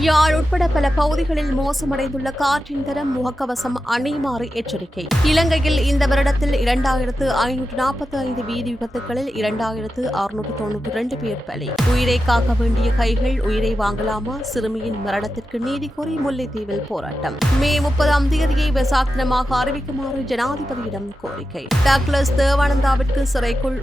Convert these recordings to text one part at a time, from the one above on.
யாழ் உட்பட பல பகுதிகளில் மோசமடைந்துள்ள காற்றின் தரம் முகக்கவசம் அணியுமாறு எச்சரிக்கை. இலங்கையில் இந்த வருடத்தில் இரண்டாயிரத்து ஐநூற்று நாற்பத்தி ஐந்து வீதி விபத்துகளில் இரண்டாயிரத்து அறுநூற்று தொன்னூற்றி இரண்டு பேர் பலி. உயிரை காக்க வேண்டிய கைகள் உயிரை வாங்கலாமா? சிறுமியின் மரணத்திற்கு நீதி கோரி முல்லைத்தீவில் போராட்டம். மே முப்பதாம் தேதியை விசாக்கினமாக அறிவிக்குமாறு ஜனாதிபதியிடம் கோரிக்கை. டக்ளஸ் தேவானந்தாவிற்கு சிறைக்குள்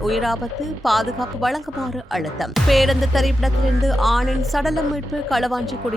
உயிராபத்து பாதுகாப்பு வழங்குமாறு அழுத்தம். பேருந்து திரைப்படத்திலிருந்து ஆணின் சடலம் மீட்பு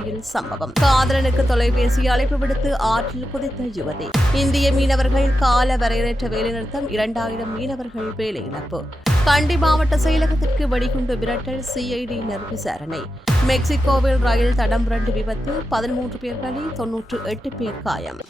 களவாஞ்சிக்குடியில் சம்பவம். காதலனுக்கு தொலைபேசி அழைப்பு விடுத்து ஆற்றில் குதித்த யுவதி. இந்திய மீனவர்கள் கால வரையறையற்ற வேலைநிறுத்தம் இரண்டாயிரம் மீனவர்கள் வேலையிழப்பு. கண்டி மாவட்ட செயலகத்திற்கு வெடிகுண்டு மிரட்டல் சிஐடியினர் விசாரணை. மெக்சிகோவில் ரயில் தடம் ரெண்டு விபத்து பதிமூன்று பேர் பலி தொன்னூற்று எட்டு பேர் காயம்.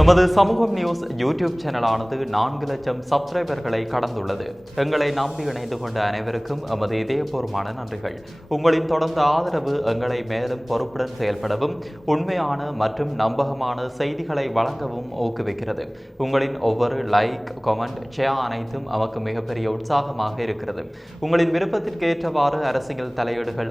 எமது சமூகம் நியூஸ் யூடியூப் சேனலானது நான்கு லட்சம் சப்ஸ்கிரைபர்களை கடந்துள்ளது. எங்களை நம்பி இணைந்து கொண்ட அனைவருக்கும் எமது இதயபூர்வமான நன்றிகள். உங்களின் தொடர்ந்த ஆதரவு எங்களை மேலும் பொறுப்புடன் செயல்படவும் உண்மையான மற்றும் நம்பகமான செய்திகளை வழங்கவும் ஊக்குவிக்கிறது. உங்களின் ஒவ்வொரு லைக் கமெண்ட் ஷேர் அனைத்தும் நமக்கு மிகப்பெரிய உற்சாகமாக இருக்கிறது. உங்களின் விருப்பத்திற்கு ஏற்றவாறு அரசியல் தலையீடுகள்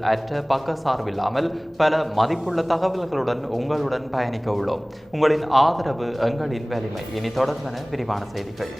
அற்ற பக்கசார்பில்லாமல் பல மதிப்புள்ள தகவல்களுடன் உங்களுடன் பயணிக்க உள்ளோம். உங்களின் ஆதரவு எங்களின் வலிமை. இனி தொடர்பான விரிவான செய்திகள்.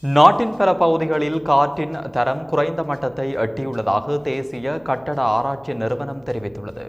நாட்டின் பல பகுதிகளில் காற்றின் தரம் குறைந்த மட்டத்தை எட்டியுள்ளதாக தேசிய கட்டட ஆராய்ச்சி நிறுவனம் தெரிவித்துள்ளது.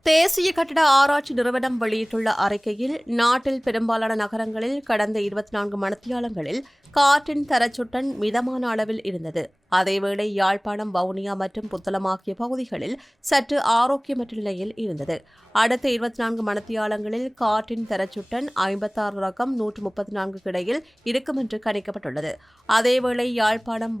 தேசிய கட்டட ஆராய்ச்சி நிறுவனம் வெளியிட்டுள்ள அறிக்கையில் நாட்டில் பெரும்பாலான நகரங்களில் கடந்த இருபத்தி நான்கு மணித்தியாலங்களில் காற்றின் தரச்சுட்டன் மிதமான அளவில் இருந்தது. அதேவேளை யாழ்ப்பாணம் வவுனியா மற்றும் புத்தளம் ஆகிய பகுதிகளில் சற்று ஆரோக்கியமற்ற நிலையில் இருந்தது. அடுத்த இருபத்தி நான்கு மணித்தியாலங்களில் காற்றின் தரச்சுட்டன் ஐம்பத்தாறு ரகம் நூற்று முப்பத்தி நான்கு இடையில் இருக்கும் என்று கணிக்கப்பட்டுள்ளது. அதேவேளை யாழ்ப்பாணம்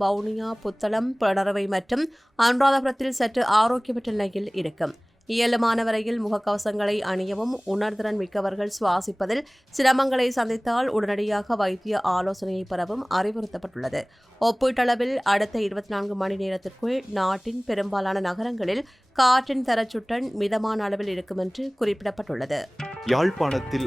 வவுனியா புத்தளம் புலனறுவை மற்றும் அனுராதபுரத்தில் சற்று ஆரோக்கியமற்ற நிலையில் இருக்கும். இயலுமான வரையில் முகக்கவசங்களை அணியவும் உணர்திறன் மிக்கவர்கள் சுவாசிப்பதில் சிரமங்களை சந்தித்தால் உடனடியாக வைத்திய ஆலோசனையை பெறவும் அறிவுறுத்தப்பட்டுள்ளது. ஒப்பீட்டளவில் அடுத்த இருபத்தி நான்கு மணி நேரத்திற்குள் நாட்டின் பெரும்பாலான நகரங்களில் காற்றின் தரச்சுட்டன் மிதமான அளவில் இருக்கும் என்று குறிப்பிடப்பட்டுள்ளது. யாழ்ப்பாணத்தில்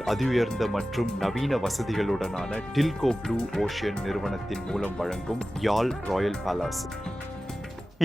அதிஉயர்ந்த மற்றும் நவீன வசதிகளுடனான டில்கோ ப்ளூ ஓஷியன் நிறுவனத்தின் மூலம் வழங்கும் யாழ் ராயல் பேலஸ்.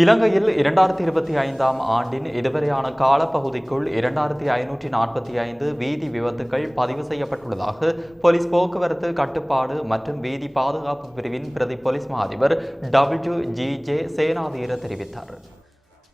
இலங்கையில் இரண்டாயிரத்தி இருபத்தி ஐந்தாம் ஆண்டின் இதுவரையான காலப்பகுதிக்குள் இரண்டாயிரத்தி ஐநூற்றி நாற்பத்தி ஐந்து வீதி விபத்துகள் பதிவு செய்யப்பட்டுள்ளதாக போலீஸ் போக்குவரத்து கட்டுப்பாடு மற்றும் வீதி பாதுகாப்பு பிரிவின் பிரதி போலீஸ் மா அதிபர் டபிள்யூ ஜி ஜே சேனாதீர தெரிவித்தார்.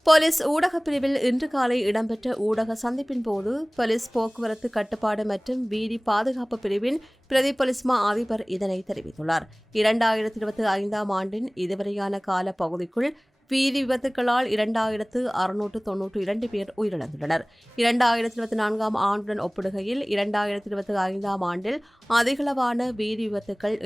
போலீஸ் ஊடகப் பிரிவில் இன்று காலை இடம்பெற்ற ஊடக சந்திப்பின் போது போலீஸ் போக்குவரத்து கட்டுப்பாடு மற்றும் வீதி பாதுகாப்பு பிரிவின் பிரதி பொலிஸ்மா அதிபர் இதனை தெரிவித்துள்ளார். இரண்டாயிரத்தி இருபத்தி ஐந்தாம் ஆண்டின் இதுவரையான கால பகுதிக்குள் வீதி விபத்துகளால் இரண்டாயிரத்து அறுநூற்று தொன்னூற்று இரண்டு பேர் உயிரிழந்துள்ளனர். இரண்டாயிரத்தி இருபத்தி நான்காம் ஆண்டுடன் ஒப்பிடுகையில் இரண்டாயிரத்தி இருபத்தி ஐந்தாம் ஆண்டில் அதிகளவான வீதி விபத்துக்கள்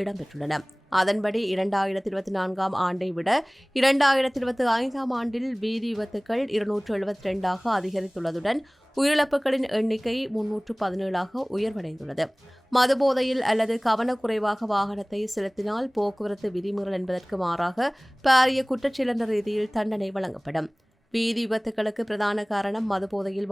இடம்பெற்றுள்ளன. அதன்படி இரண்டாயிரத்தி இருபத்தி நான்காம் ஆண்டை விட இரண்டாயிரத்தி இருபத்தி ஐந்தாம் ஆண்டில் வீதி விபத்துக்கள் இருநூற்று எழுபத்தி ரெண்டாக அதிகரித்துள்ளதுடன் உயிரிழப்புகளின் எண்ணிக்கை முன்னூற்று பதினேழாக உயர்வடைந்துள்ளது. மதுபோதையில் அல்லது கவனக்குறைவாக வாகனத்தை செலுத்தினால் போக்குவரத்து விதிமீறல் என்பதற்கு மாறாக பாரிய குற்றச்செயலன்ற ரீதியில் தண்டனை வழங்கப்படும். வீதி விபத்துகளுக்கு பிரதான காரணம் மதுபோதையில்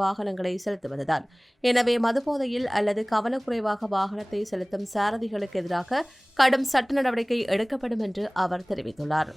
வாகனங்களை செலுத்துவதுதான். எனவே மதுபோதையில் அல்லது கவனக்குறைவாக வாகனத்தை செலுத்தும் சாரதிகளுக்கு எதிராக கடும் சட்ட நடவடிக்கை எடுக்கப்படும் என்று அவர் தெரிவித்துள்ளார்.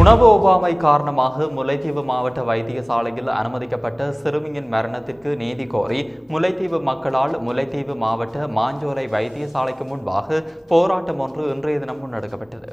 உணவு ஒவ்வாமை காரணமாக முல்லைத்தீவு மாவட்ட வைத்தியசாலையில் அனுமதிக்கப்பட்ட சிறுமியின் மரணத்திற்கு நீதி கோரி முல்லைத்தீவு மக்களால் முல்லைத்தீவு மாவட்ட மாஞ்சோலை வைத்தியசாலைக்கு முன்பாக போராட்டம் ஒன்று இன்றைய தினம் முன்னெடுக்கப்பட்டது.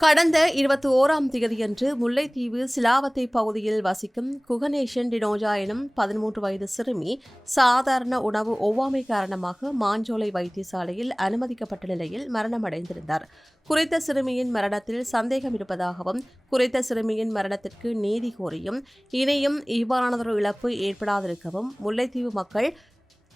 கடந்த இருபத்தி ஓராம் தேதியன்று முல்லைத்தீவு சிலாவத்தை பகுதியில் வசிக்கும் குகனேஷன் டினோஜா எனும் பதிமூன்று வயது சிறுமி சாதாரண உணவு ஒவ்வாமை காரணமாக மாஞ்சோலை வைத்தியசாலையில் அனுமதிக்கப்பட்ட நிலையில் மரணமடைந்திருந்தார். குறித்த சிறுமியின் மரணத்தில் சந்தேகம் இருப்பதாகவும் குறித்த சிறுமியின் மரணத்திற்கு நீதி கோரியும் இனியும் இவ்வாறானதொரு இழப்பு ஏற்படாதிருக்கவும் முல்லைத்தீவு மக்கள்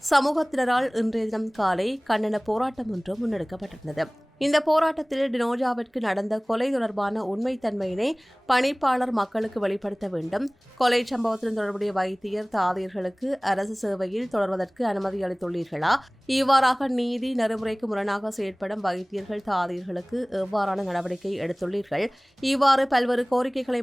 சமூகத்தினரால் இன்றைய தினம் காலை கண்டன போராட்டம் ஒன்று முன்னெடுக்கப்பட்டிருந்தது. இந்த போராட்டத்தில் டினோஜாவிற்கு நடந்த கொலை தொடர்பான உண்மைத்தன்மையினை பணிப்பாளர் மக்களுக்கு வெளிப்படுத்த வேண்டும். கொலை சம்பவத்துடன் தொடர்புடைய வைத்தியர் தாதியர்களுக்கு அரசு சேவையில் தொடர்வதற்கு அனுமதி அளித்துள்ளீர்களா? இவ்வாறாக நீதி நெறிமுறைக்கு முரணாக செயற்படும் வைத்தியர்கள் தாதியர்களுக்கு எவ்வாறான நடவடிக்கை எடுத்துள்ளீர்கள்? இவ்வாறு பல்வேறு கோரிக்கைகளை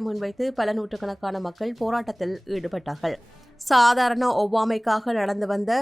முன்வைத்து பல நூற்றுக்கணக்கான மக்கள் போராட்டத்தில் ஈடுபட்டார்கள். சாதாரண ஒவ்வாமைக்காக நடந்து வந்த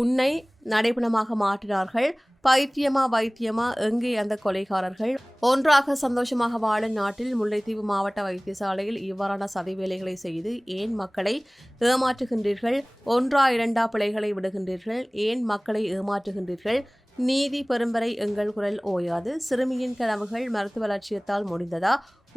உன்னை நடைபுணமாக மாற்றினார்கள். பைத்தியமா வைத்தியமா எங்கே அந்த கொலைகாரர்கள்? ஒன்றாக சந்தோஷமாக வாழும் நாட்டில் முல்லைத்தீவு மாவட்ட வைத்தியசாலையில் இவ்வாறான சதி வேலைகளை செய்து ஏன் மக்களை ஏமாற்றுகின்றீர்கள்? ஒன்றா இரண்டா பிழைகளை விடுகின்றீர்கள்? ஏன் மக்களை ஏமாற்றுகின்றீர்கள்? நீதி பெரும்பரை எங்கள் குரல் ஓயாது. சிறுமியின் கனவுகள் மருத்துவ லட்சியத்தால் முடிந்ததா?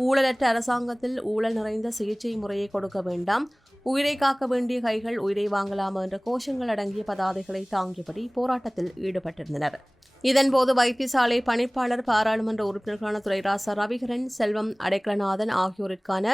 ஊழலற்ற அரசாங்கத்தில் ஊழல் நிறைந்த சிகிச்சை முறையை கொடுக்க வேண்டாம். உயிரை காக்க வேண்டிய கைகள் உயிரை வாங்கலாம் என்ற கோஷங்கள் அடங்கிய பதாதைகளை தாங்கியபடி போராட்டத்தில் ஈடுபட்டிருந்தனர். இதன்போது வைத்தியசாலை பணிப்பாளர் பாராளுமன்ற உறுப்பினர்களான துரைராசா ரவிகரன் செல்வம் அடைக்கலநாதன் ஆகியோருக்கான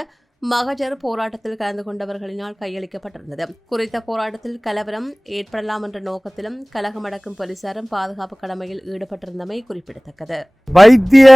மகஜர் போராட்டத்தில் கலந்து கொண்டவர்களினால் கையளிக்கப்பட்டிருந்தது. குறித்த போராட்டத்தில் கலவரம் ஏற்படலாம் என்ற நோக்கத்திலும் கலகமடக்கும் போலீசாரும் பாதுகாப்பு கடமையில் ஈடுபட்டிருந்தமை குறிப்பிடத்தக்கது. வைத்திய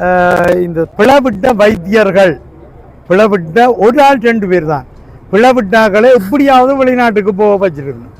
அஹ், இந்த பிளவிட்ட வைத்தியர்கள் பிளவிட்ட ஒரு ஆள் ரெண்டு பேர் தான். பிளவிட்டாக்களை எப்படியாவது வெளிநாட்டுக்கு போக வச்சிருக்கணும்.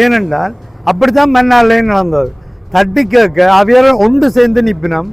ஏனென்றால் அப்படித்தான் மன்னாலையும் நடந்தது. தட்டி கேட்க அவையார ஒன்று சேர்ந்து நிப்பினம்.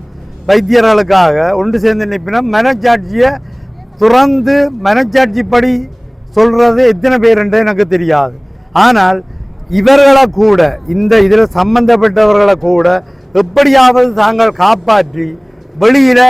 வைத்தியர்களுக்காக ஒன்று சேர்ந்து நிப்பினம். மனச்சாட்சியை துறந்து மனச்சாட்சிப்படி சொல்கிறது எத்தனை பேருன்றே எனக்கு தெரியாது. ஆனால் இவர்களை கூட இந்த இதில் சம்பந்தப்பட்டவர்களை கூட எப்படியாவது தாங்கள் காப்பாற்றி வெளியில்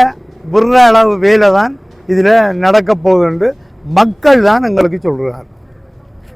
விடுற அளவு வேலை தான் இதில் நடக்கப் போகுது மக்கள் தான் எங்களுக்கு சொல்கிறார்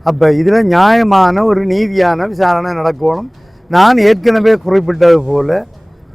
அப்போ இதில் நியாயமான ஒரு நீதியான விசாரணை நடக்கணும். நான் ஏற்கனவே குறிப்பிட்டது போல்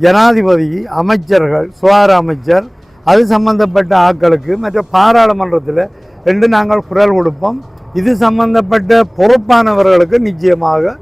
ஜனாதிபதி அமைச்சர்கள் சுகாதார அமைச்சர் அது சம்பந்தப்பட்ட ஆட்களுக்கு மற்ற பாராளுமன்றத்தில் ரெண்டு நாங்கள் குரல் கொடுப்போம். இது சம்பந்தப்பட்ட பொறுப்பானவர்களுக்கு நிச்சயமாக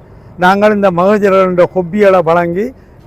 நாங்கள் இந்த மகஜரன்ற கொப்பிகளை வழங்கி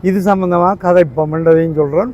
இது சம்பந்தமாக கதைப்போம் என்றதையும் சொல்கிறோம்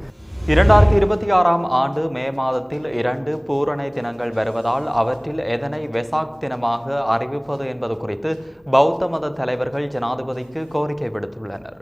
இரண்டாயிரத்தி இருபத்தி ஆறாம் ஆண்டு மே மாதத்தில் இரண்டு பூரணை தினங்கள் வருவதால் அவற்றில் எதனை வெசாக் தினமாக அறிவிப்பது என்பது குறித்து பௌத்த மத தலைவர்கள் ஜனாதிபதிக்கு கோரிக்கை விடுத்துள்ளனர்.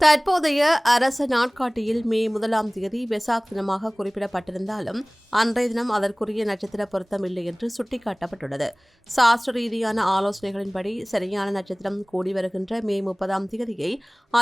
தற்போதைய அரச நாட்காட்டியில் மே முதலாம் தேதி வெசாக் தினமாக குறிப்பிடப்பட்டிருந்தாலும் அன்றைய தினம் அதற்குரிய நட்சத்திர பொருத்தம் இல்லை என்று சுட்டிக்காட்டப்பட்டுள்ளது. சாஸ்திர ரீதியான ஆலோசனைகளின்படி சரியான நட்சத்திரம் கூடி வருகின்ற மே முப்பதாம் தேதியை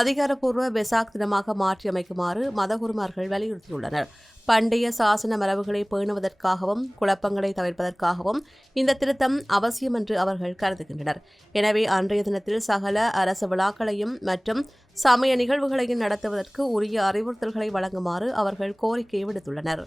அதிகாரப்பூர்வ வெசாக் தினமாக மாற்றியமைக்குமாறு மதகுருமார்கள் வலியுறுத்தியுள்ளனர். பண்டைய சாசன மரபுகளை பேணுவதற்காகவும் குழப்பங்களை தவிர்ப்பதற்காகவும் இந்த திருத்தம் அவசியம் என்று அவர்கள் கருதுகின்றனர். எனவே அன்றைய தினத்தில் சகல அரசு விழாக்களையும் மற்றும் சமய நிகழ்வுகளையும் நடத்துவதற்கு உரிய அறிவுறுத்தல்களை வழங்குமாறு அவர்கள் கோரிக்கை விடுத்துள்ளனர்.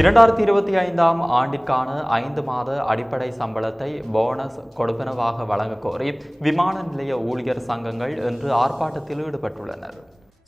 இரண்டாயிரத்தி இருபத்தி ஐந்தாம் ஆண்டிற்கான ஐந்து மாத அடிப்படை சம்பளத்தை போனஸ் கொடுப்பனவாக வழங்க கோரி விமான நிலைய ஊழியர் சங்கங்கள் இன்று ஆர்ப்பாட்டத்தில் ஈடுபட்டுள்ளனர்.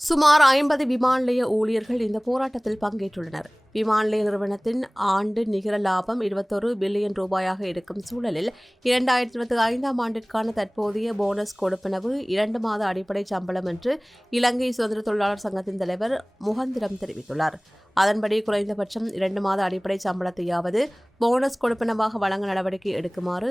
சுமார் ஐம்பது விமான நிலைய ஊழியர்கள் இந்த போராட்டத்தில் பங்கேற்றுள்ளனர். விமான நிலைய நிறுவனத்தின் ஆண்டு நிகர லாபம் இருபத்தொரு பில்லியன் ரூபாயாக இருக்கும் சூழலில் இரண்டாயிரத்தி இருபத்தி ஐந்தாம் ஆண்டிற்கான தற்போதைய போனஸ் கொடுப்பனவு இரண்டு மாத அடிப்படை சம்பளம் என்று இலங்கை சுதந்திர தொழிலாளர் சங்கத்தின் தலைவர் முகந்திரம் தெரிவித்துள்ளார். அதன்படி குறைந்தபட்சம் இரண்டு மாத அடிப்படை சம்பளத்தையாவது போனஸ் கொடுப்பனவாக வழங்க நடவடிக்கை எடுக்குமாறு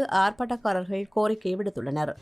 ஆர்ப்பாட்டக்காரர்கள் கோரிக்கை விடுத்துள்ளனர்.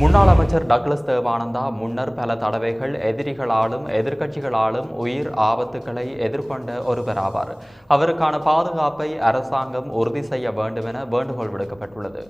முன்னாள் அமைச்சர் டக்ளஸ் தேவானந்தா முன்னர் பல தடவைகள் எதிரிகளாலும் எதிர்க்கட்சிகளாலும் உயிர் ஆபத்துக்களை எதிர்கொண்ட ஒருவர் ஆவார். அவருக்கான பாதுகாப்பை அரசாங்கம் உறுதி செய்ய வேண்டும் என வேண்டுகோள் விடுக்கப்பட்டுள்ளது.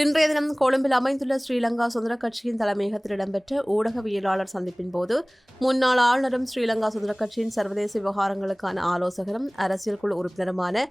இன்றைய தினம் கொழும்பில் அமைந்துள்ள ஸ்ரீலங்கா சுதந்திர கட்சியின் தலைமையகத்தில் இடம்பெற்ற ஊடகவியலாளர் சந்திப்பின் போது முன்னாள் ஆளுநரும் ஸ்ரீலங்கா சுதந்திர கட்சியின் சர்வதேச விவகாரங்களுக்கான ஆலோசகரும் அரசியல் குழு உறுப்பினருமான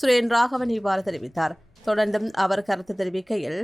சுரேன் ராகவன் இவ்வாறு தெரிவித்தார். தொடர்ந்தும் அவர் கருத்து தெரிவிக்கையில்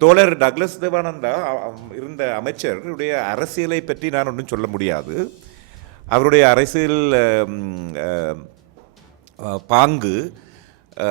தோழர் டக்ளஸ் தேவானந்தா இருந்த அமைச்சருடைய அரசியலை பற்றி நான் ஒன்றும் சொல்ல முடியாது. அவருடைய அரசியல் பாங்கு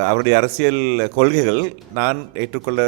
அவருடைய அரசியல் கொள்கைகள் நான் ஏற்றுக்கொள்ள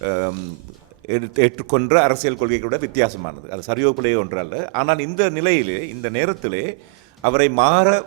எடுத்து- ஏற்றுக்கொண்ட அரசியல் கொள்கைகளோட வித்தியாசமானது. அது சரியோப்பிலேயே ஒன்றல்ல. ஆனால் இந்த நிலையிலே இந்த நேரத்திலே அவரை மாற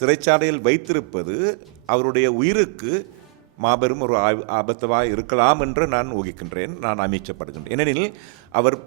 சிறைச்சாலையில் வைத்திருப்பது அவருடைய உயிருக்கு மாபெரும் ஒரு ஆபத்தமாக இருக்கலாம் என்று நான் ஊகிக்கின்றேன் நான் அமைச்சப்படுகின்றேன். ஏனெனில் அவர்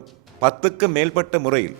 பத்துக்கு மேற்பட்ட முறையில்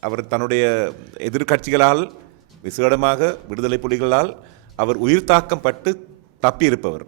அவர் தன்னுடைய எதிர்க்கட்சிகளால் விசேடமாக விடுதலை புலிகளால் அவர் உயிர் தாக்கம் பட்டு தப்பியிருப்பவர்.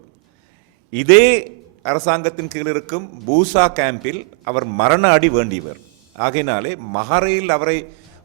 இதே அரசாங்கத்தின் கீழ் இருக்கும் பூசா கேம்பில் அவர் மரண அடி வேண்டியவர். ஆகையினாலே மகரையில் அவரை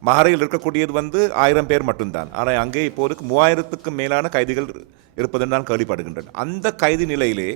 மஹரையில் இருக்கக்கூடியது வந்து ஆயிரம் பேர் மட்டும்தான். ஆனால் அங்கே இப்போதுக்கு மூவாயிரத்துக்கும் மேலான கைதிகள் இருப்பதுன்னு நான் கேள்விப்படுகின்றேன். அந்த கைதி நிலையிலே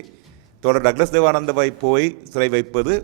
தொடர் டக்ளஸ் தேவானந்தவை போய் சிறை வைப்பது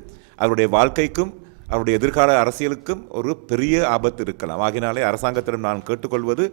அவருடைய வாழ்க்கைக்கும் அவருடைய எதிர்கால அரசியலுக்கும் ஒரு பெரிய ஆபத்து இருக்கலாம். ஆகினாலே அரசாங்கத்திடம் நான் கேட்டுக்கொள்வது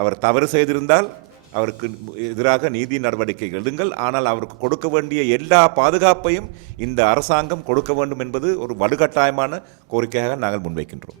அவர் தவறு செய்திருந்தால் அவருக்கு எதிராக நீதி நடவடிக்கை எடுங்கள். ஆனால் அவருக்கு கொடுக்க வேண்டிய எல்லா பாதுகாப்பையும் இந்த அரசாங்கம் கொடுக்க வேண்டும் என்பது ஒரு வலுக்கட்டாயமான கோரிக்கையாக நாங்கள் முன்வைக்கின்றோம்.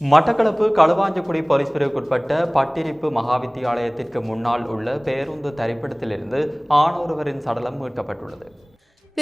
மட்டக்களப்பு களுவாஞ்சக்குடி போலீஸ் பிரிவுக்குட்பட்ட பட்டிரிப்பு மகாவித்தியாலயத்திற்கு முன்னால் உள்ள பேருந்து தரிப்பிடத்திலிருந்து ஆணொருவரின் சடலம் மீட்கப்பட்டுள்ளது.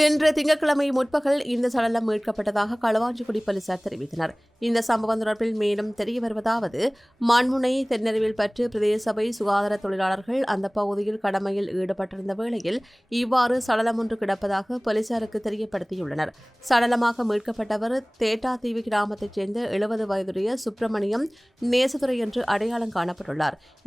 இன்று திங்கட்கிழமை முற்பகல் இந்த சடலம் மீட்கப்பட்டதாக களவாஞ்சிக்குடி போலீசார் தெரிவித்தனர். இந்த சம்பவம் தொடர்பில் மேலும் தெரிய வருவதாவது மண்முனை தென்னறிவில் பற்று பிரதேச சபை சுகாதார தொழிலாளர்கள் அந்த பகுதியில் கடமையில் ஈடுபட்டிருந்த வேளையில் இவ்வாறு சடலம் ஒன்று கிடப்பதாக போலீசாருக்கு தெரியப்படுத்தியுள்ளனர். சடலமாக மீட்கப்பட்டவர் தேட்டாத்தீவு கிராமத்தைச் சேர்ந்த எழுபது வயதுடைய சுப்பிரமணியம் நேசதுரை என்று அடையாளம் காணப்பட்டுள்ளார்.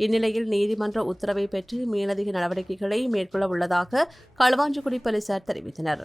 இந்நிலையில் நீதிமன்ற உத்தரவை பெற்று மேலதிக நடவடிக்கைகளை மேற்கொள்ள உள்ளதாக களவாஞ்சிக்குடி போலீசார் தெரிவித்தனர்.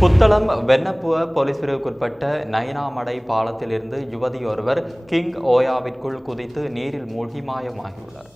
புத்தளம் வெண்ணப்புவ போலீஸ் பிரிவுக்குட்பட்ட நயனாமடை பாலத்திலிருந்து யுவதி ஒருவர் கிங் ஓயாவிற்குள் குதித்து நீரில் மூழ்கி மாயமாகியுள்ளார்.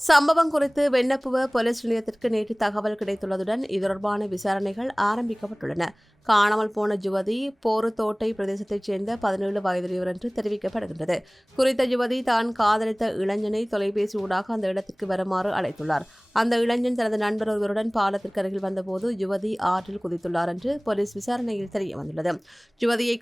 சம்பவம் குறித்து வெண்ணப்புவ போலீஸ் நிலையத்திற்கு நேற்று தகவல் கிடைத்துள்ளதுடன் இது தொடர்பான விசாரணைகள் ஆரம்பிக்கப்பட்டுள்ளன. காணாமல் போன யுவதி போருத்தோட்டை பிரதேசத்தைச் சேர்ந்த பதினேழு வயதுடையவர் என்று தெரிவிக்கப்படுகின்றது. குறித்த யுவதி தான் காதலித்த இளைஞனை தொலைபேசி ஊடாக அந்த இடத்திற்கு வருமாறு அழைத்துள்ளார். அந்த இளைஞன் தனது நண்பர் ஒருவருடன் பாலத்திற்கு அருகில் வந்தபோது யுவதி ஆற்றில் குதித்துள்ளார் என்று போலீஸ் விசாரணையில் தெரிய வந்துள்ளது. யுவதியை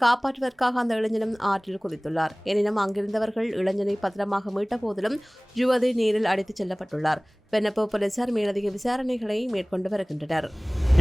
காப்பாற்றுவதற்காக அந்த இளைஞனும் ஆற்றில் குதித்துள்ளார். எனினும் அங்கிருந்தவர்கள் இளைஞனை பத்திரமாக மீட்ட போதிலும் யுவதி நீரில் அடித்துச் செல்லப்பட்டுள்ளார். வெண்ணப்போ போலீசார் மேலதிக விசாரணைகளை மேற்கொண்டு வருகின்றனர்.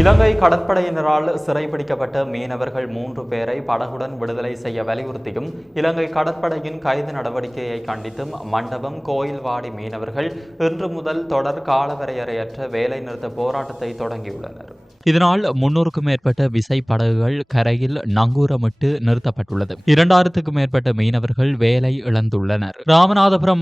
இலங்கை கடற்படையினரால் சிறைபிடிக்கப்பட்ட மீனவர்கள் மூன்று பேரை படகுடன் விடுதலை செய்ய வலியுறுத்தியும் இலங்கை கடற்படையின் கைது நடவடிக்கையை கண்டித்தும் மண்டபம் கோயில்வாடி மீனவர்கள் இன்று முதல் தொடர் காலவரையறையற்ற வேலைநிறுத்த போராட்டத்தை தொடங்கியுள்ளனர். இதனால் முன்னூறுக்கும் மேற்பட்ட விசை படகுகள் கரையில் நங்கூரமிட்டு நிறுத்தப்பட்டுள்ளது. இரண்டாயிரத்துக்கும் மேற்பட்ட மீனவர்கள் வேலை இழந்துள்ளனர். ராமநாதபுரம்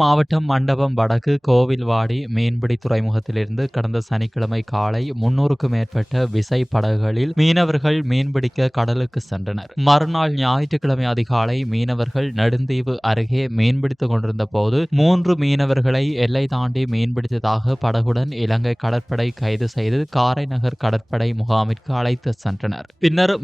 மாவட்டம் மண்டபம் வடக்கு கோவில்வாடி மீன்பிடி துறைமுகத்திலிருந்து கடந்த சனிக்கிழமை காலை முன்னூறுக்கும் மேற்பட்ட விசை படகுகளில் மீனவர்கள் மீன்பிடிக்க கடலுக்கு சென்றனர். மறுநாள் ஞாயிற்றுக்கிழமை அதிகாலை மீனவர்கள் நெடுந்தீவு அருகே மீன்பிடித்துக் கொண்டிருந்த போது மூன்று மீனவர்களை எல்லை தாண்டி மீன்பிடித்ததாக படகுடன் இலங்கை கடற்படை கைது செய்து காரைநகர் கடற்படை முகாமிற்கு அழைத்து சென்றனர். பின்னர்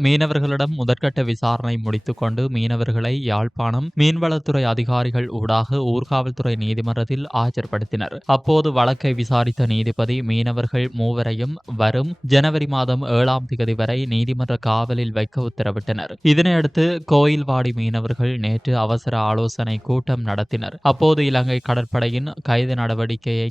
மீனவர்களிடம் முதற்கட்ட விசாரணை முடித்துக்கொண்டு மீனவர்களை யாழ்ப்பாணம் மீன்வளத்துறை அதிகாரிகள் ஊடாக ஊர்காவல்துறை நீதிமன்றத்தில் ஆஜர்படுத்தினர். அப்போது வழக்கை விசாரித்த நீதிபதி மீனவர்கள் மூவரையும் வரும் ஜனவரி மாதம் ஏழாம் தேதி வரை நீதிமன்ற காவலில் வைக்க உத்தரவிட்டனர். இதனையடுத்து கோயில்வாடி மீனவர்கள் நேற்று அவசர ஆலோசனை கூட்டம் நடத்தினர். அப்போது இலங்கை கடற்படையின் கைது நடவடிக்கையை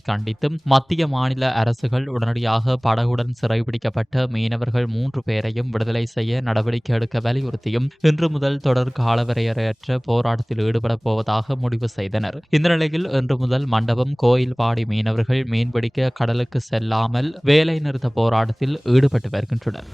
கண்டித்தும் மத்திய மாநில அரசுகள் உடனடியாக படகுடன் சிறைபிடிக்கப்பட்ட மீனவர்கள் மூன்று பேரையும் விடுதலை செய்ய நடவடிக்கை எடுக்க வலியுறுத்தியும் இன்று முதல் தொடர் காலவரையறையற்ற போராட்டத்தில் ஈடுபடப் போவதாக முடிவு செய்தனர். இந்த நிலையில் இன்று முதல் மண்டபம் கோயில்வாடி மீனவர்கள் மீன்பிடிக்க கடலுக்கு செல்லாமல் வேலை நிறுத்த போராட்டத்தில் ஈடுபட்டு வருகின்றனர்.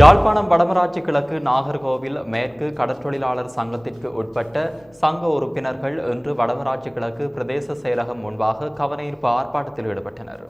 யாழ்ப்பாணம் வடமராட்சி கிழக்கு நாகர்கோவில் மேற்கு கடற்றொழிலாளர் சங்கத்திற்கு உட்பட்ட சங்க உறுப்பினர்கள் இன்று வடமராட்சி கிழக்கு பிரதேச செயலகம் முன்பாக கவனஈர்ப்பு ஆர்ப்பாட்டத்தில் ஈடுபட்டனர்.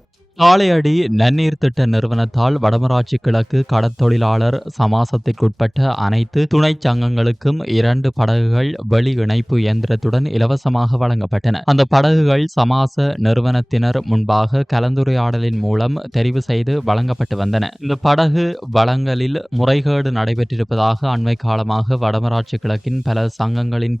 ஆலையடி நன்னீர் திட்ட நிறுவனத்தால் வடமராட்சி கிழக்கு கடற்தொழிலாளர் சமாசத்திற்குட்பட்ட அனைத்து துணை சங்கங்களுக்கும் இரண்டு படகுகள் வெளி இணைப்பு இயந்திரத்துடன் இலவசமாக வழங்கப்பட்டன. அந்த படகுகள் சமாச நிறுவனத்தினர் முன்பாக கலந்துரையாடலின் மூலம் தெரிவு செய்து வழங்கப்பட்டு வந்தன. இந்த படகு வழங்கலில் முறைகேடு நடைபெற்றிருப்பதாக அண்மை காலமாக வடமராட்சி கிழக்கின் பல சங்கங்களின்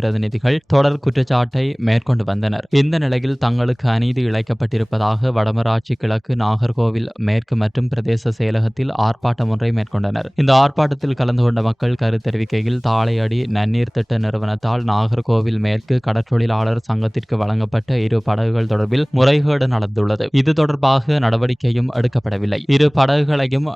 பிரதிநிதிகள் தொடர் குற்றச்சாட்டை மேற்கொண்டு வந்தனர். இந்த நிலையில் தங்களுக்கு அநீதி இழைக்கப்பட்டிருப்பதாக வடமராட்சி கிழக்கு வடக்கு நாகர்கோவில் மேற்கு மற்றும் பிரதேச செயலகத்தில் ஆர்ப்பாட்டம் ஒன்றை மேற்கொண்டனர். இந்த ஆர்ப்பாட்டத்தில் கலந்து கொண்ட மக்கள் கரு தெரிவிக்கையில் தாளையடி நன்னீர் திட்ட நிறுவனத்தால் நாகர்கோவில் மேற்கு கடற்றொழிலாளர் சங்கத்திற்கு வழங்கப்பட்ட இரு படகுகள் தொடர்பில் முறைகேடு நடந்துள்ளது. இது தொடர்பாக நடவடிக்கையும் எடுக்கப்படவில்லை. இரு படகுகளையும்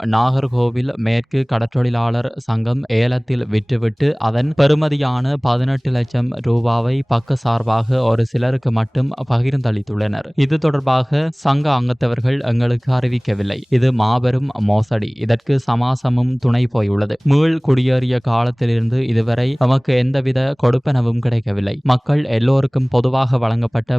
நாகர்கோவில் மேற்கு கடற்றொழிலாளர் சங்கம் ஏலத்தில் விற்றுவிட்டு அதன் பெறுமதியான பதினெட்டு லட்சம் ரூபாவை பக்க சார்பாக ஒரு சிலருக்கு மட்டும் பகிர்ந்தளித்துள்ளனர். இது தொடர்பாக சங்க அங்கத்தவர்கள் எங்களுக்கு அறிவிக்கவில்லை. இது மாபெரும் மோசடி. இதற்கு சமாசமும் துணை போயுள்ளது. மீள் குடியேறிய காலத்திலிருந்து இதுவரை நமக்கு எந்தவித கொடுப்பனவும் கிடைக்கவில்லை. மக்கள் எல்லோருக்கும் பொதுவாக வழங்கப்பட்ட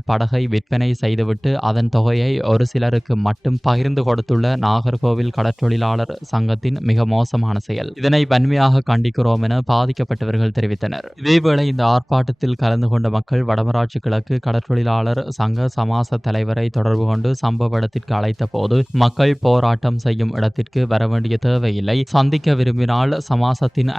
படகை விற்பனை செய்துவிட்டு அதன் தொகையை ஒரு சிலருக்கு மட்டும் பகிர்ந்து கொடுத்துள்ள நாகர்கோவில் கடற்றொழிலாளர் சங்கத்தின் மிக மோசமான செயல். இதனை வன்மையாக கண்டிக்கிறோம் என பாதிக்கப்பட்டவர்கள் தெரிவித்தனர். இதேவேளை இந்த ஆர்ப்பாட்டத்தில் கலந்து கொண்ட மக்கள் வடமராட்சி கிழக்கு கடற்றொழிலாளர் சங்க சமாச தலைவரை தொடர்பு கொண்டு சம்பவ இடத்திற்கு அழைத்த போது மக்கள் போராட்டம் செய்யும் இடத்திற்கு வர வேண்டிய தேவையில்லை. சந்திக்க விரும்பினால் சமாசத்தின்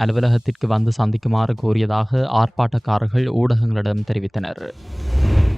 அலுவலகத்திற்கு வந்து சந்திக்குமாறு கூறியதாக ஆர்ப்பாட்டக்காரர்கள் ஊடகங்களிடம் தெரிவித்தனர்.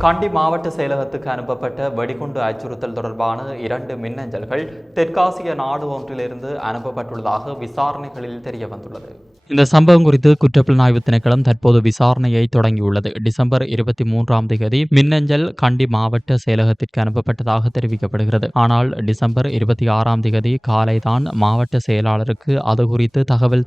கண்டி மாவட்ட செயலகத்துக்கு அனுப்பப்பட்ட வெடிகுண்டு அச்சுறுத்தல் தொடர்பான இரண்டு மின்னஞ்சல்கள் தெற்காசிய நாடு ஒன்றிலிருந்து அனுப்பப்பட்டுள்ளதாக விசாரணைகளில் தெரிய வந்துள்ளது இந்த சம்பவம் குறித்து குற்றப்புலனாய்வு திணைக்களம் தற்போது விசாரணையை தொடங்கியுள்ளது. டிசம்பர் இருபத்தி மூன்றாம் தேதி மின்னஞ்சல் கண்டி மாவட்ட செயலகத்திற்கு அனுப்பப்பட்டதாக தெரிவிக்கப்படுகிறது. ஆனால் டிசம்பர் இருபத்தி ஆறாம் தேதி காலைதான் மாவட்ட செயலாளருக்கு அது குறித்து தகவல்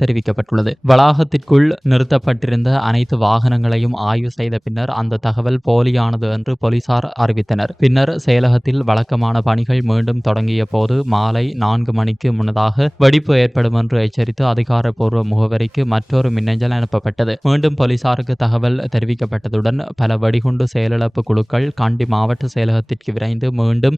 தெரிவிக்கப்பட்டுள்ளது. வளாகத்திற்குள் நிறுத்தப்பட்டிருந்த அனைத்து வாகனங்களையும் ஆய்வு செய்த பின்னர் அந்த தகவல் போலியானது என்று போலீசார் அறிவித்தனர். பின்னர் செயலகத்தில் வழக்கமான பணிகள் மீண்டும் தொடங்கிய போது மாலை நான்கு மணிக்கு முன்னதாக வெடிப்பு ஏற்படும் என்று எச்சரித்து அதிகாரப்பூர்வ முகவரி முகவரிக்கு மற்றொரு மின்னஞ்சல் அனுப்பப்பட்டது. மீண்டும் போலீசாருக்கு தகவல் தெரிவிக்கப்பட்டதுடன் பல வெடிகுண்டு செயலிழப்பு குழுக்கள் காண்டி மாவட்ட செயலகத்திற்கு விரைந்து மீண்டும்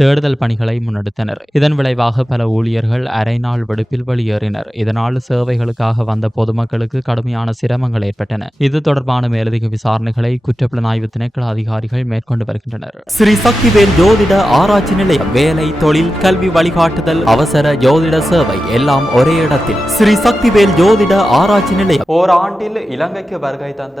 தேடுதல் பணிகளை முன்னெடுத்தனர். இதன் விளைவாக பல ஊழியர்கள் அரை நாள் வெடிப்பில் வெளியேறினர். இதனால் சேவைகளுக்காக வந்த பொதுமக்களுக்கு கடுமையான சிரமங்கள் ஏற்பட்டன. இது தொடர்பான மேலதிக விசாரணைகளை குற்றப்புலனாய்வு திணைக்கள அதிகாரிகள் மேற்கொண்டு வருகின்றனர். ஸ்ரீ சக்திவேல் ஜோதிட ஆராய்ச்சி நிலையம் வேலை தொழில் கல்வி வழிகாட்டுதல் அவசர ஜோதிட சேவை எல்லாம் ஒரே இடத்தில். ஸ்ரீ சக்திவேல் ஜோதிட ஆராய்ச்சி நிலையம். ஓராண்டில் இலங்கைக்கு வருகை தந்த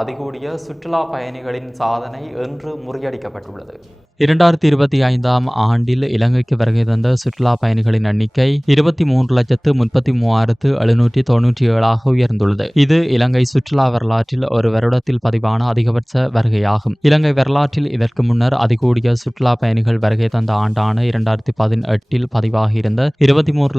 அதிகூடிய சுற்றுலா பயணிகளின் சாதனை இன்று முறியடிக்கப்பட்டுள்ளது. இரண்டாயிரத்தி இருபத்தி ஐந்தாம் ஆண்டில் இலங்கைக்கு வருகை தந்த சுற்றுலா பயணிகளின் எண்ணிக்கை இருபத்தி மூன்று லட்சத்து முப்பத்தி மூவாயிரத்து எழுநூற்றி தொன்னூற்றி ஏழாக உயர்ந்துள்ளது. இது இலங்கை சுற்றுலா வரலாற்றில் ஒரு வருடத்தில் பதிவான அதிகபட்ச வருகையாகும். இலங்கை வரலாற்றில் இதற்கு முன்னர் அதிகூடிய சுற்றுலா பயணிகள் வருகை தந்த ஆண்டான இரண்டாயிரத்தி பதினெட்டில் பதிவாகியிருந்த இருபத்தி மூன்று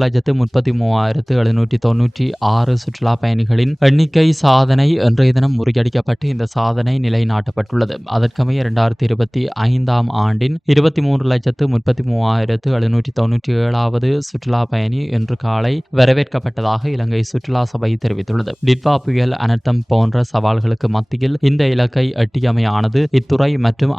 லட்சத்து முப்பத்தி மூவாயிரத்து எழுநூற்றி தொன்னூற்றி ஆறு சுற்றுலா பயணிகளின் எண்ணிக்கை சாதனை இன்றைய தினம் முறியடிக்கப்பட்டு இந்த சாதனை நிலைநாட்டப்பட்டுள்ளது. அதற்கமைய இரண்டாயிரத்தி இருபத்தி ஐந்தாம் ஆண்டின் இருபத்தி மூன்று லட்சத்து முப்பத்தி மூவாயிரத்து எழுநூற்றி தொன்னூற்றி ஏழாவது சுற்றுலா பயணி இன்று காலை வரவேற்கப்பட்டதாக இலங்கை சுற்றுலா சபை தெரிவித்துள்ளது. டிட்வா புயல் அனர்த்தம் போன்ற சவால்களுக்கு மத்தியில் இந்த இலக்கை எட்டியமையானது. இத்துறை மற்றும்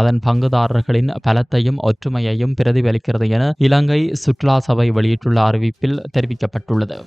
அதன் பங்குதாரர்களின் பலத்தையும் ஒற்றுமையையும் பிரதிபலிக்கிறது என இலங்கை சுற்றுலா சபை வெளியிட்டுள்ள அறிவிப்பில் தெரிவிக்கப்பட்டுள்ளது.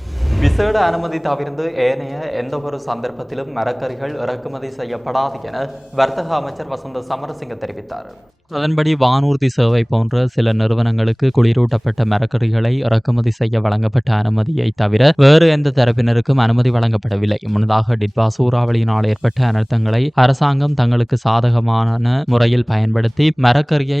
விசேட அனுமதி தவிர்ந்து ஏனைய எந்தவொரு சந்தர்ப்பத்திலும் மரக்கறிகள் இறக்குமதி செய்யப்படாது என வர்த்தக அமைச்சர் வசந்த சமரசிங்க தெரிவித்தார். அதன்படி வானூர்தி சேவை போன்ற சில நிறுவனங்களுக்கு குளிரூட்டப்பட்ட மரக்கறிகளை இறக்குமதி செய்ய வழங்கப்பட்ட அனுமதியை தவிர வேறு எந்த தரப்பினருக்கும் அனுமதி வழங்கப்படவில்லை. முன்னதாக டிட்வா சூறாவளியினால் ஏற்பட்ட அனர்த்தங்களை அரசாங்கம் தங்களுக்கு சாதகமான முறையில் பயன்படுத்தி மரக்கறியை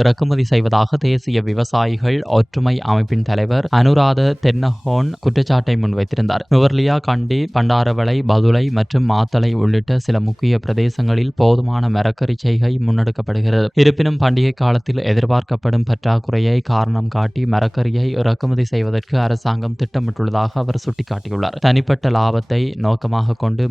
இறக்குமதி செய்வதாக தேசிய விவசாயிகள் ஒற்றுமை அமைப்பின் தலைவர் அனுராத தென்னஹோன் குற்றச்சாட்டை வைத்திருந்தார். நுவர்லியா கண்டி பண்டாரவளை பதுளை மற்றும் மாத்தளை உள்ளிட்ட சில முக்கிய பிரதேசங்களில் போதுமான மரக்கறி செய்கை முன்னெடுக்கப்படுகிறது. இருப்பினும் பண்டிகை காலத்தில் எதிர்பார்க்கப்படும் பற்றாக்குறையை காரணம் காட்டி மரக்கறியை இறக்குமதி செய்வதற்கு அரசாங்கம் திட்டமிட்டுள்ளதாக அவர் சுட்டிக்காட்டியுள்ளார். தனிப்பட்ட லாபத்தை நோக்கமாக கொண்டு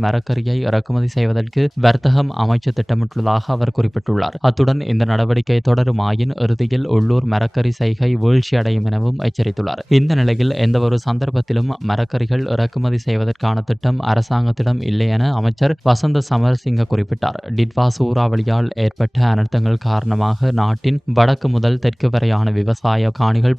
மரக்கறியை இறக்குமதி செய்வதற்கு வர்த்தகம் அமைச்சு திட்டமிட்டுள்ளதாக அவர் குறிப்பிட்டுள்ளார். அத்துடன் இந்த நடவடிக்கை தொடருமாயின் இறுதியில் உள்ளூர் மரக்கறி செய்கை வீழ்ச்சியடையும் எனவும் எச்சரித்துள்ளார். இந்த நிலையில் எந்தவொரு சந்தர்ப்பத்திலும் மரக்கறிகள் இறக்குமதி செய்வதற்கான திட்டம் அரசாங்கத்திடம் இல்லை என அமைச்சர் வசந்த சமரசிங்க குறிப்பிட்டார். டிட்வா சூறாவளியால் ஏற்பட்ட அனர்த்தங்கள் காரணமாக நாட்டின் வடக்கு முதல் தெற்கு வரையான விவசாய காணிகள்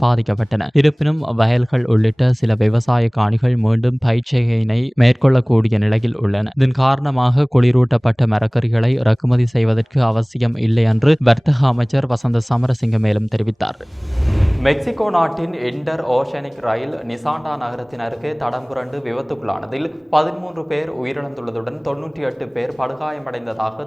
பாதிக்கப்பட்டன. இருப்பினும் வயல்கள் உள்ளிட்ட சில விவசாய காணிகள் மீண்டும் பயிற்சியினை மேற்கொள்ளக்கூடிய நிலையில் உள்ளன. இதன் காரணமாக குளிரூட்டப்பட்ட மரக்கறிகளை இறக்குமதி செய்வதற்கு அவசியம் இல்லை என்று வர்த்தக அமைச்சர் வசந்த சமரசிங்க மேலும் தெரிவித்தார். மெக்சிகோ நாட்டின் இண்டர் ஓஷனிக் ரயில் நிசாண்டா நகரத்தின் அருகே தடம் புரண்டு விபத்துக்குள்ளானதில் பதிமூன்று பேர் உயிரிழந்துள்ளதுடன் தொன்னூற்றி எட்டு பேர் படுகாயமடைந்ததாக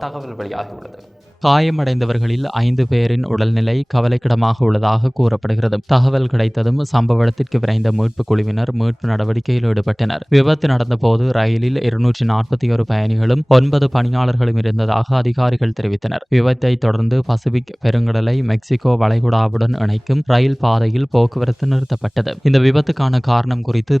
தகவல் வெளியாகியுள்ளது. காயமடைந்தவர்களில் ஐந்து பேரின் உடல்நிலை கவலைக்கிடமாக உள்ளதாக கூறப்படுகிறது. தகவல் கிடைத்ததும் சம்பவ இடத்திற்கு விரைந்த மீட்பு குழுவினர் மீட்பு நடவடிக்கையில் ஈடுபட்டனர். விபத்து நடந்தபோது ரயிலில் இருநூற்றி நாற்பத்தி ஒரு பயணிகளும் ஒன்பது பணியாளர்களும் இருந்ததாக அதிகாரிகள் தெரிவித்தனர். விபத்தை தொடர்ந்து பசிபிக் பெருங்கடலை மெக்சிகோ வளைகுடாவுடன் இணைக்கும் ரயில் பாதையில் போக்குவரத்து நிறுத்தப்பட்டது. இந்த விபத்துக்கான காரணம் குறித்து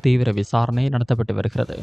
தீவிர விசாரணை நடத்தப்பட்டு வருகிறது.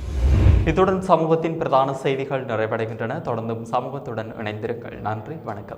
இத்துடன் சமூகத்தின் பிரதான செய்திகள் நிறைவடைகின்றன. தொடர்ந்தும் சமூகத்துடன் இணைந்திருங்கள். நன்றி வணக்கம்.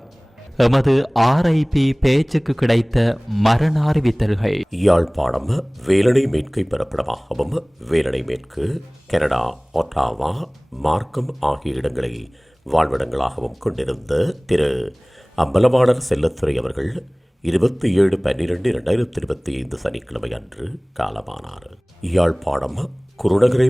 எமது ஆர்ஐபி பேச்சுக்கு கிடைத்த மரண அறிவித்தல்கள். யாழ்ப்பாணம் வேலணை மேற்கை பிறப்பிடமாகவும் வேலணை மேற்கு கனடா ஒட்டாவா மார்க்கம் ஆகிய இடங்களை வாழ்விடங்களாகவும் கொண்டிருந்த திரு. அம்பலவாணர் செல்லத்துறை அவர்கள் இருபத்தி ஏழு பன்னிரெண்டு இரண்டாயிரத்தி இருபத்தி ஐந்து சனிக்கிழமை அன்று காலமானார். யாழ்ப்பாணம் குருநகரை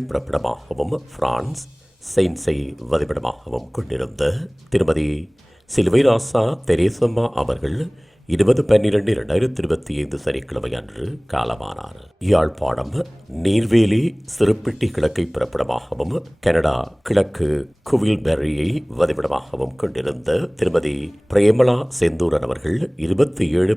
பிறப்பிடமாகவும் பிரான்ஸ் செயின்ஸை வதிப்பிடமாகவும் கொண்டிருந்த திருமதி சிலுவைராசா தெரேசம்மா அவர்கள் இருபது பன்னிரெண்டு இரண்டாயிரத்தி இருபத்தி ஐந்து சனிக்கிழமை அன்று காலமானார். யாழ்ப்பாணம் நீர்வேலி சிறுப்பிட்டி கிழக்கை பிறப்பிடமாகவும் கனடா கிழக்கு குவில்பெர்ரியை வதிவிடமாகவும் கொண்டிருந்த திருமதி பிரேமலா செந்தூரன் அவர்கள் இருபத்தி ஏழு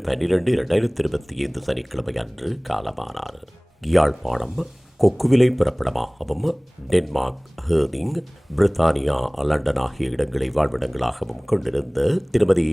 பன்னிரெண்டு இரண்டாயிரத்தி இருபத்தி ஐந்து சனிக்கிழமை அன்று காலமானார். யாழ்ப்பாணம் கொக்குவிலை பிறப்பிடமாகவும் டென்மார்க் ஹேர்னிங் பிரித்தானியா லண்டன் ஆகிய இடங்களை வாழ்விடங்களாகவும் கொண்டிருந்த திருமதி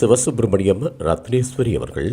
சிவசுப்பிரமணியம் ரத்னேஸ்வரி அவர்கள்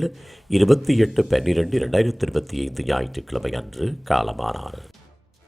இருபத்தி எட்டு பன்னிரெண்டு இரண்டாயிரத்தி இருபத்தி ஐந்து ஞாயிற்றுக்கிழமை அன்று காலமானார்.